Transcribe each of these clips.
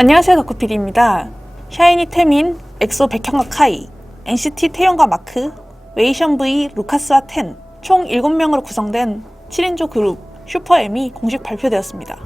안녕하세요 덕후PD입니다. 샤이니 태민, 엑소 백현과 카이, NCT 태용과 마크, 웨이션 V, 루카스와 텐, 총 7명으로 구성된 7인조 그룹 슈퍼엠이 공식 발표되었습니다.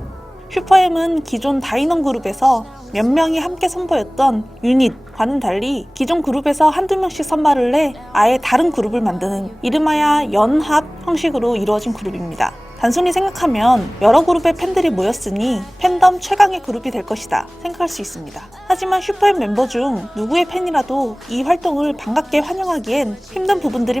슈퍼엠은 기존 다이넌 그룹에서 몇 명이 함께 선보였던 유닛과는 달리 기존 그룹에서 한두 명씩 선발을 해 아예 다른 그룹을 만드는 이름하여 연합 형식으로 이루어진 그룹입니다. 단순히 생각하면 여러 그룹의 팬들이 모였으니 팬덤 최강의 그룹이 될 것이다 생각할 수 있습니다. 하지만 슈퍼엠 멤버 중 누구의 팬이라도 이 활동을 반갑게 환영하기엔 힘든 부분들이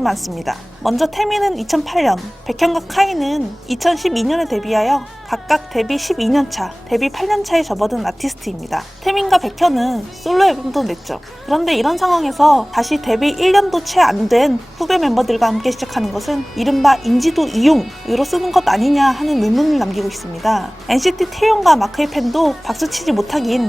많습니다. 먼저 태민은 2008년, 백현과 카이는 2012년에 데뷔하여 각각 데뷔 12년 차, 데뷔 8년 차에 접어든 아티스트입니다. 태민과 백현은 솔로 앨범도 냈죠. 그런데 이런 상황에서 다시 데뷔 1년도 채 안 된 후배 멤버들과 함께 시작하는 것은 이른바 인지도 이용으로 쓰는 것 아니냐 하는 의문을 남기고 있습니다. NCT 태용과 마크의 팬도 박수치지 못하기엔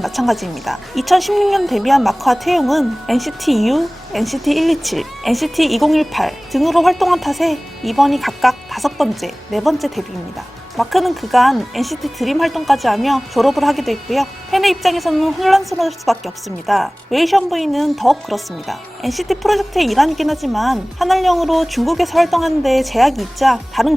마찬가지입니다. 2016년 데뷔한 마크와 태용은 NCT U, NCT 127, NCT 2018 등으로 활동한 탓에 이번이 각각 다섯 번째, 네 번째 데뷔입니다. 마크는 그간 NCT 드림 활동까지 하며 졸업을 하기도 했고요. 팬의 입장에서는 혼란스러울 수밖에 없습니다. 웨이션 V는 더욱 그렇습니다. NCT 프로젝트의 일환이긴 하지만 한알령으로 중국에서 활동하는 데 제약이 있자 다른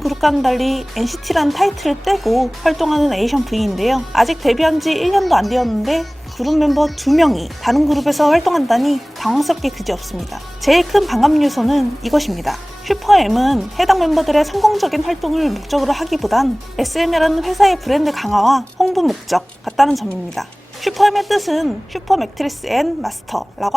그룹과는 달리 NCT라는 타이틀을 떼고 활동하는 에이션 V인데요. 아직 데뷔한 지 1년도 안 되었는데 그룹 멤버 두명이 다른 그룹에서 활동한다니 당황스럽게 그지없습니다. 제일 큰 반감 요소는 이것입니다. 슈퍼엠은 해당 멤버들의 성공적인 활동을 목적으로 하기보단 SM이라는 회사의 브랜드 강화와 홍보 목적 같다는 점입니다. 슈퍼엠의 뜻은 슈퍼 매트리스 앤 마스터라고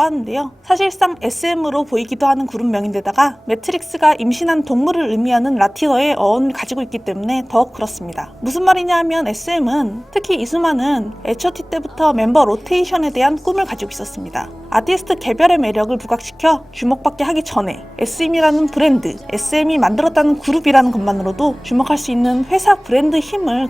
하는데요. 사실상 SM으로 보이기도 하는 그룹명인데다가 매트릭스가 임신한 동물을 의미하는 라틴어의 어원을 가지고 있기 때문에 더욱 그렇습니다. 무슨 말이냐 하면 SM은 특히 이수만은 H.O.T 때부터 멤버 로테이션에 대한 꿈을 가지고 있었습니다. 아티스트 개별의 매력을 부각시켜 주목받게 하기 전에 SM이라는 브랜드, SM이 만들었다는 그룹이라는 것만으로도 주목할 수 있는 회사 브랜드 힘을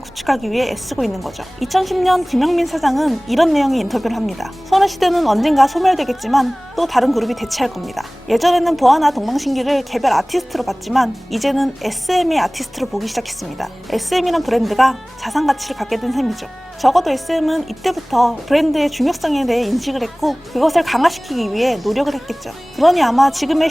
구축하기 위해 애쓰고 있는 거죠. 2010년 김영민 사장은 이런 내용의 인터뷰를 합니다. 소녀시대는 언젠가 소멸되겠지만 또 다른 그룹이 대체할 겁니다. 예전에는 보아나 동방신기를 개별 아티스트로 봤지만 이제는 SM의 아티스트로 보기 시작했습니다. SM이란 브랜드가 자산 가치를 갖게 된 셈이죠. 적어도 SM은 이때부터 브랜드의 중요성에 대해 인식을 했고 그것을 강화시키기 위해 노력을 했겠죠. 그러니 아마 지금의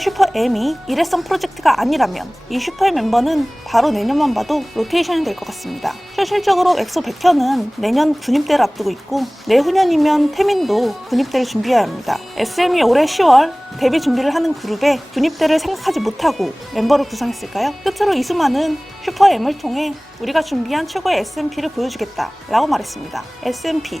슈퍼M이 일회성 프로젝트가 아니라면 이 슈퍼의 멤버는 바로 내년만 봐도 로테이션이 될 것 같습니다. 현실적으로 엑소 백현은 내년 군입대를 앞두고 있고 내후년이면 태민도 군입대를 준비해야 합니다. SM이 올해 10월 데뷔 준비를 하는 그룹에 군입대를 생각하지 못하고 멤버를 구성했을까요? 끝으로 이수만은 슈퍼M을 통해 우리가 준비한 최고의 SMP를 보여주겠다 라고 말했습니다. SMP,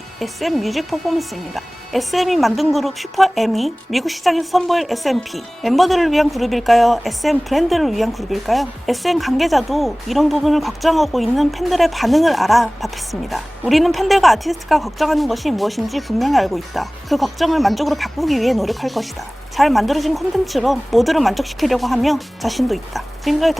SM 뮤직 퍼포먼스입니다. SM이 만든 그룹 슈퍼M이 미국 시장에서 선보일 SMP 멤버들을 위한 그룹일까요? SM 브랜드를 위한 그룹일까요? SM 관계자도 이런 부분을 걱정하고 있는 팬들의 반응을 알아 답했습니다. 우리는 팬들과 아티스트가 걱정하는 것이 무엇인지 분명히 알고 있다. 그 걱정을 만족으로 바꾸기 위해 노력할 것이다. 잘 만들어진 콘텐츠로 모두를 만족시키려고 하며 자신도 있다. 지금까지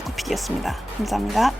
덕후PD였습니다. 감사합니다.